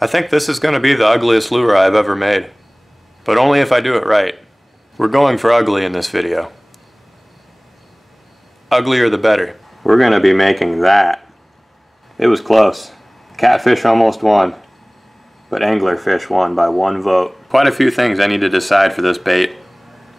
I think this is going to be the ugliest lure I've ever made. But only if I do it right. We're going for ugly in this video. Uglier the better. We're going to be making that. It was close. Catfish almost won. But anglerfish won by one vote. Quite a few things I need to decide for this bait.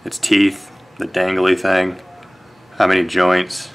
Its teeth, the dangly thing, how many joints,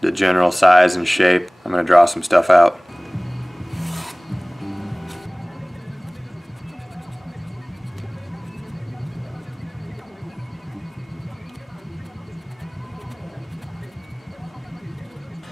the general size and shape. I'm going to draw some stuff out.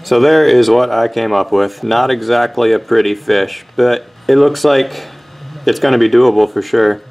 So there is what I came up with. Not exactly a pretty fish, but it looks like it's going to be doable for sure.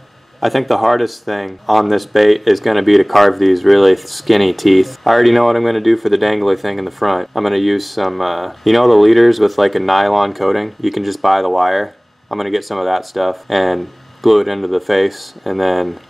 I think the hardest thing on this bait is going to be to carve these really skinny teeth. I already know what I'm going to do for the dangly thing in the front. I'm going to use some, uh, you know the leaders with like a nylon coating? You can just buy the wire. I'm going to get some of that stuff and glue it into the face and then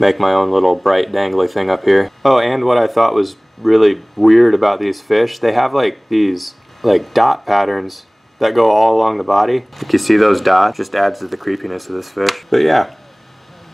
make my own little bright dangly thing up here. Oh, and what I thought was really weird about these fish. They have like these like dot patterns that go all along the body. Like you see those dots, just adds to the creepiness of this fish. But yeah,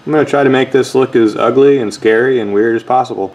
I'm gonna try to make this look as ugly and scary and weird as possible.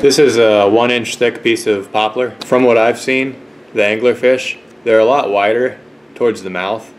This is a one inch thick piece of poplar. From what I've seen, the anglerfish, they're a lot wider towards the mouth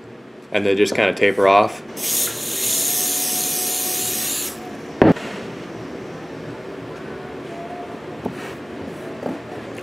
and they just kind of taper off.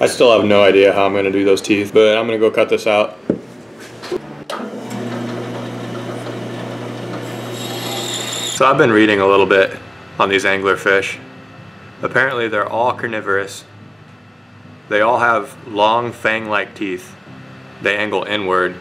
I still have no idea how I'm going to do those teeth, but I'm going to go cut this out. So I've been reading a little bit on these anglerfish. Apparently they're all carnivorous. They all have long fang-like teeth. They angle inward,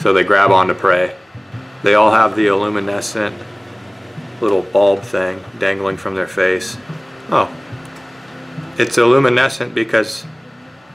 so they grab onto prey. They all have the illuminescent little bulb thing dangling from their face. Oh, it's illuminescent because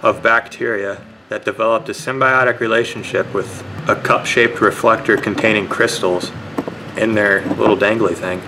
of bacteria that developed a symbiotic relationship with a cup-shaped reflector containing crystals in their little dangly thing.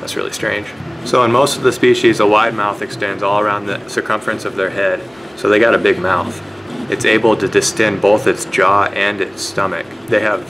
That's really strange. So in most of the species, a wide mouth extends all around the circumference of their head, so they got a big mouth. It's able to distend both its jaw and its stomach. They have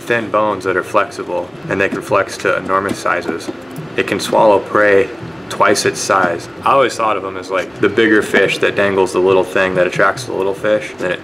thin bones that are flexible, and they can flex to enormous sizes. It can swallow prey twice its size. I always thought of them as like the bigger fish that dangles the little thing that attracts the little fish, then it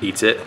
eats it.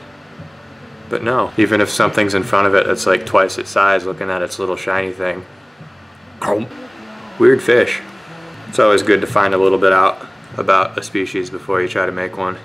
But no, even if something's in front of it that's like twice its size looking at its little shiny thing, weird fish. It's always good to find a little bit out about a species before you try to make one,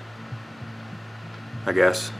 I guess.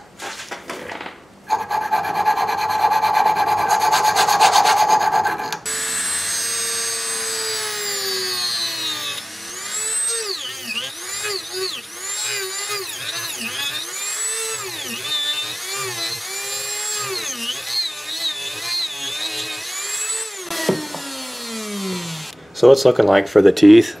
So it's looking like for the teeth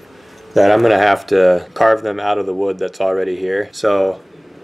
that I'm gonna have to carve them out of the wood that's already here. So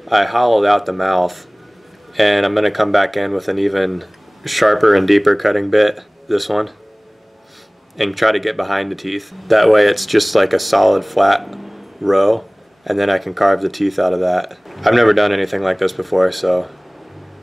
I hollowed out the mouth and I'm gonna come back in with an even sharper and deeper cutting bit, this one, and try to get behind the teeth. That way it's just like a solid flat row and then I can carve the teeth out of that. I've never done anything like this before so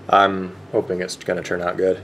I'm hoping it's gonna turn out good.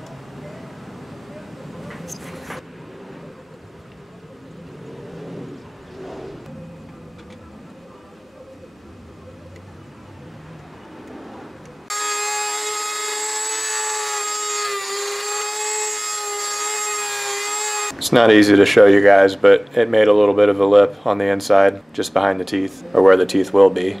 It's not easy to show you guys, but it made a little bit of a lip on the inside, just behind the teeth, or where the teeth will be.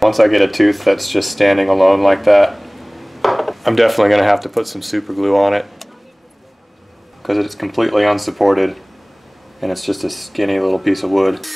Once I get a tooth that's just standing alone like that, I'm definitely going to have to put some super glue on it because it's completely unsupported and it's just a skinny little piece of wood.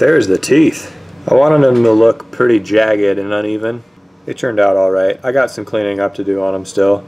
There's the teeth. I wanted them to look pretty jagged and uneven. They turned out alright. I got some cleaning up to do on them still.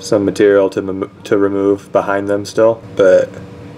Some material to, to remove behind them still. But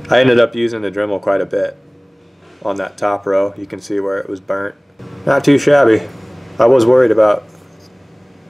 I ended up using the Dremel quite a bit on that top row. You can see where it was burnt. Not too shabby. I was worried about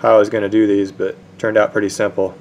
how I was going to do these, but turned out pretty simple.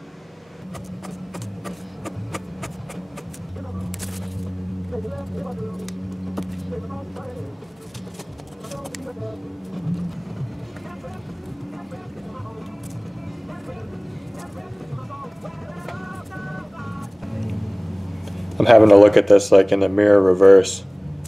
I'm having to look at this like in the mirror reverse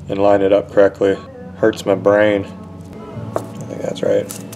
and line it up correctly. Hurts my brain. I think that's right.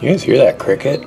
You guys hear that cricket?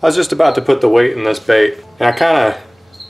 I was just about to put the weight in this bait and I kind of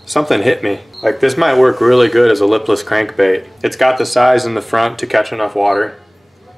something hit me. Like this might work really good as a lipless crankbait. It's got the size in the front to catch enough water.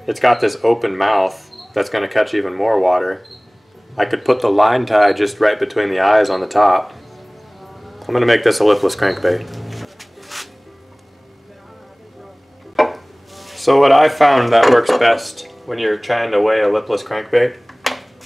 It's got this open mouth that's going to catch even more water I could put the line tie just right between the eyes on the top. I'm going to make this a lipless crankbait. So what I found that works best when you're trying to weigh a lipless crankbait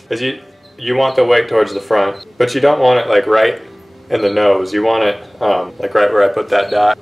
is you you want the weight towards the front, but you don't want it like right in the nose. You want it um, like right where I put that dot.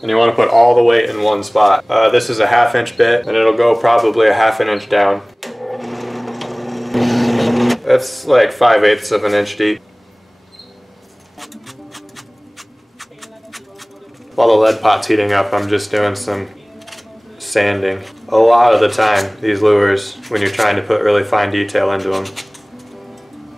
And you want to put all the weight in one spot. Uh, this is a half inch bit and it'll go probably a half an inch down. That's like 5 eighths of an inch deep. While the lead pot's heating up, I'm just doing some sanding. A lot of the time, these lures, when you're trying to put really fine detail into them,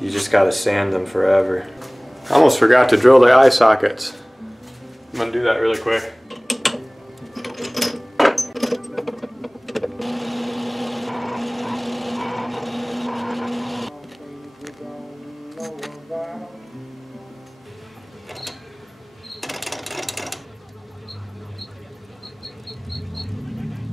you just gotta sand them forever. I almost forgot to drill the eye sockets. I'm gonna do that really quick.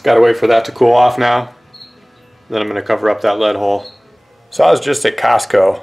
Just gotta wait for that to cool off now. Then I'm gonna cover up that lead hole. So I was just at Costco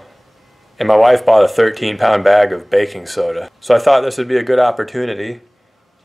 and my wife bought a 13 pound bag of baking soda. So I thought this would be a good opportunity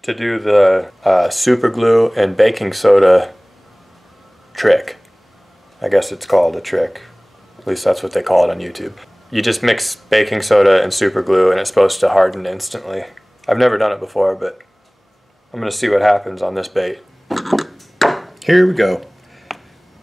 to do the uh, super glue and baking soda trick. I guess it's called a trick. At least that's what they call it on YouTube. You just mix baking soda and super glue and it's supposed to harden instantly. I've never done it before, but I'm gonna see what happens on this bait. Here we go.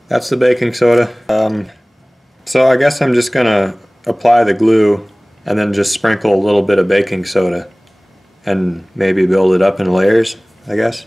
That's the baking soda. Um, so I guess I'm just gonna apply the glue and then just sprinkle a little bit of baking soda and maybe build it up in layers, I guess.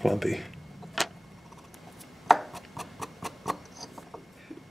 Clumpy.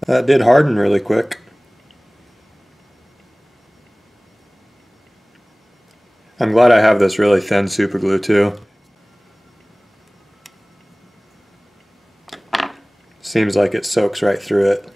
That did harden really quick. I'm glad I have this really thin super glue too. Seems like it soaks right through it.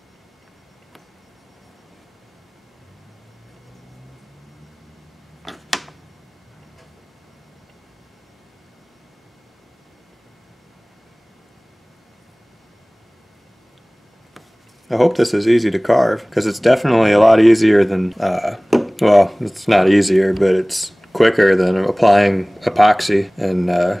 I hope this is easy to carve because it's definitely a lot easier than, uh, well, it's not easier, but it's quicker than applying epoxy and uh,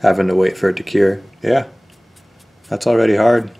having to wait for it to cure. Yeah, that's already hard.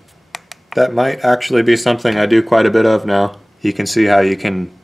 That might actually be something I do quite a bit of now. You can see how you can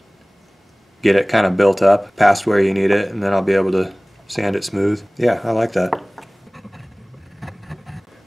get it kind of built up past where you need it and then I'll be able to sand it smooth. Yeah, I like that.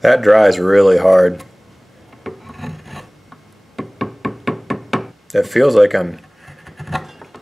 That dries really hard. It feels like I'm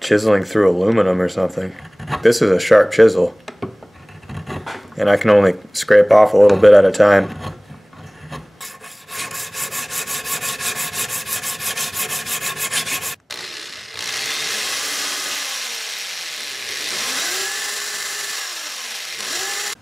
chiseling through aluminum or something. This is a sharp chisel. And I can only scrape off a little bit at a time.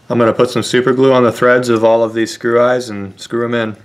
I'm going to put some super glue on the threads of all of these screw eyes and screw them in.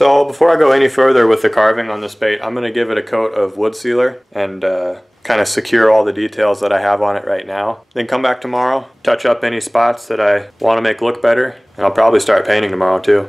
So before I go any further with the carving on this bait, I'm going to give it a coat of wood sealer and uh, kind of secure all the details that I have on it right now. Then come back tomorrow, touch up any spots that I want to make look better, and I'll probably start painting tomorrow too.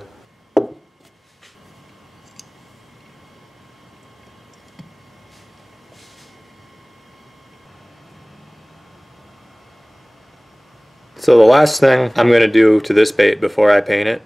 So the last thing I'm going to do to this bait before I paint it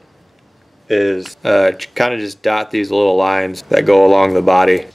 is uh, kind of just dot these little lines that go along the body.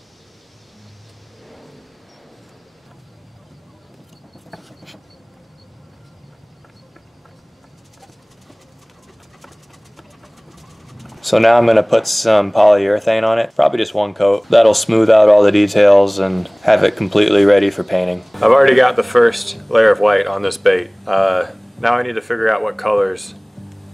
So now I'm going to put some polyurethane on it, probably just one coat. That'll smooth out all the details and have it completely ready for painting. I've already got the first layer of white on this bait. Uh, now I need to figure out what colors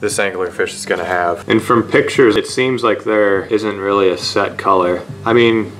this anglerfish is going to have. And from pictures, it seems like there isn't really a set color. I mean,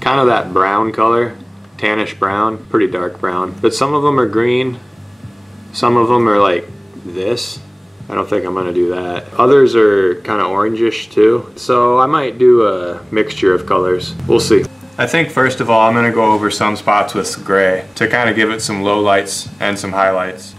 kind of that brown color, tannish brown, pretty dark brown. But some of them are green, some of them are like this. I don't think I'm going to do that. Others are kind of orangish too. So I might do a mixture of colors. We'll see. I think first of all, I'm going to go over some spots with gray to kind of give it some low lights and some highlights.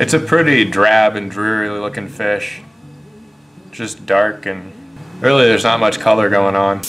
It's a pretty drab and dreary looking fish. Just dark and really there's not much color going on.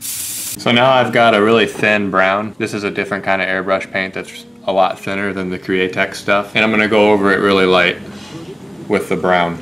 So now I've got a really thin brown. This is a different kind of airbrush paint that's a lot thinner than the Createx stuff. And I'm gonna go over it really light with the brown.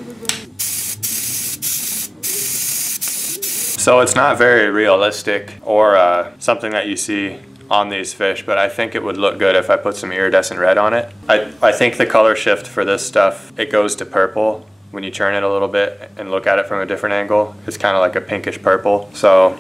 So it's not very realistic or uh, something that you see on these fish, but I think it would look good if I put some iridescent red on it. I, I think the color shift for this stuff, it goes to purple when you turn it a little bit and look at it from a different angle. It's kind of like a pinkish purple. So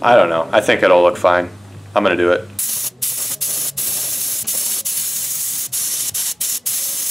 I don't know. I think it'll look fine. I'm going to do it.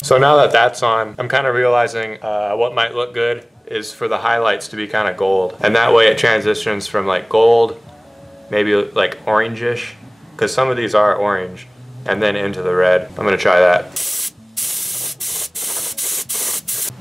So now that that's on, I'm kind of realizing uh, what might look good is for the highlights to be kind of gold. And that way it transitions from like gold, maybe like orangish, because some of these are orange, and then into the red. I'm to try that.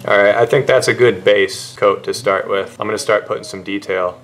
Alright, I think that's a good base coat to start with. I'm to start putting some detail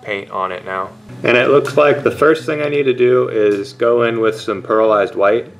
paint on it now. And it looks like the first thing I need to do is go in with some pearlized white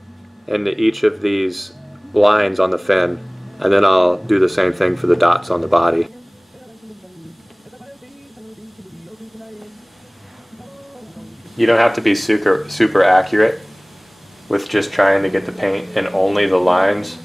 into each of these lines on the fin. And then I'll do the same thing for the dots on the body. You don't have to be super super accurate with just trying to get the paint in only the lines.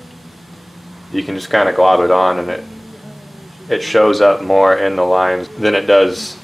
You can just kind of glob it on and it it shows up more in the lines than it does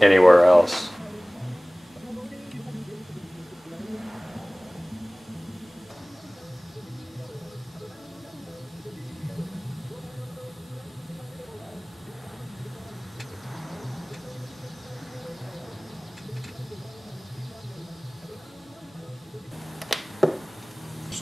anywhere else.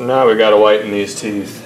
So now we've gotta whiten these teeth.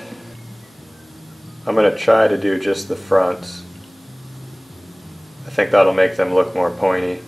I'm gonna try to do just the fronts. I think that'll make them look more pointy.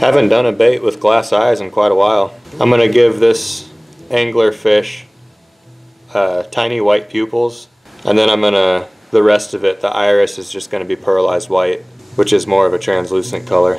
Haven't done a bait with glass eyes in quite a while. I'm gonna give this angler fish uh, tiny white pupils and then I'm gonna, the rest of it, the iris is just gonna be pearlized white, which is more of a translucent color.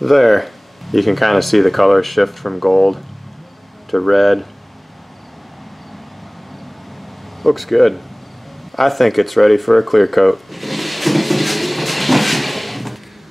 There, you can kind of see the color shift from gold to red. Looks good. I think it's ready for a clear coat.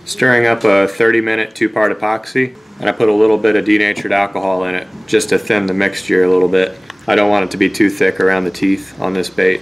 Stirring up a 30 minute two part epoxy and I put a little bit of denatured alcohol in it just to thin the mixture a little bit. I don't want it to be too thick around the teeth on this bait.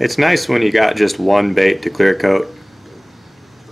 It's nice when you got just one bait to clear coat.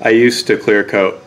I used to clear coat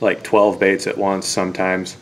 like 12 baits at once sometimes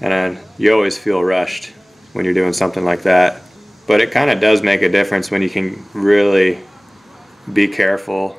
and then you always feel rushed when you're doing something like that. But it kind of does make a difference when you can really be careful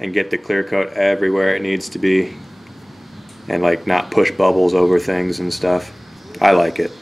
and get the clear coat everywhere it needs to be and like not push bubbles over things and stuff. I like it.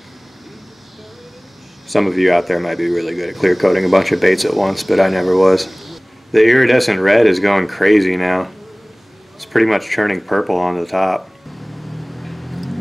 Some of you out there might be really good at clear coating a bunch of baits at once, but I never was. The iridescent red is going crazy now. It's pretty much turning purple on the top.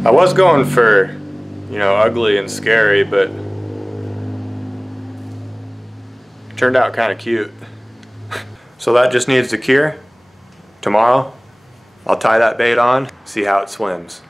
I was going for you know, ugly and scary, but turned out kind of cute. so that just needs to cure. Tomorrow, I'll tie that bait on, see how it swims.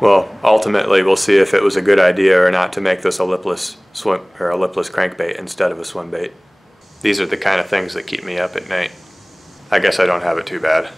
Well, ultimately, we'll see if it was a good idea or not to make this a lipless swim or a lipless crankbait instead of a swim bait. These are the kind of things that keep me up at night. I guess I don't have it too bad.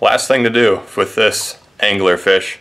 Last thing to do with this angler fish.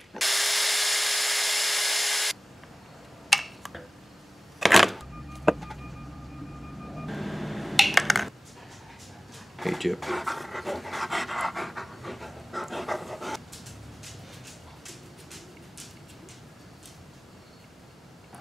Hey Chip.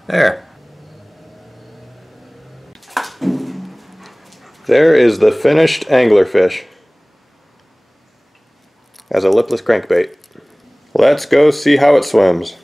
There. There is the finished anglerfish as a lipless crankbait. Let's go see how it swims.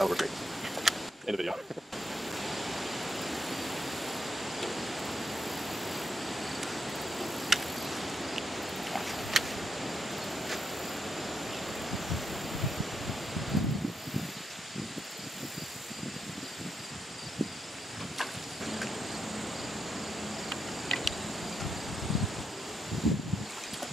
Oh, we're great. End of video.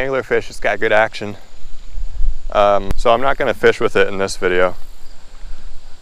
Anglerfish, it's got good action. Um, so I'm not going to fish with it in this video.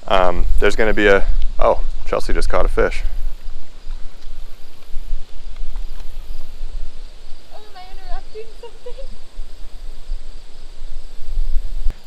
Um, there's going to be a, oh, Chelsea just caught a fish. Oh?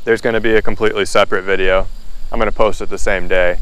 There's going to be a completely separate video. I'm going to post it the same day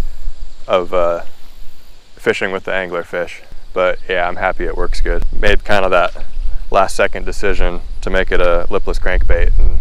of uh, fishing with the anglerfish. But yeah, I'm happy it works good. Made kind of that last second decision to make it a lipless crankbait and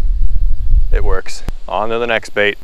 it works. On to the next bait.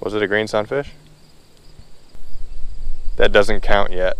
Was it a green sunfish? That doesn't count yet.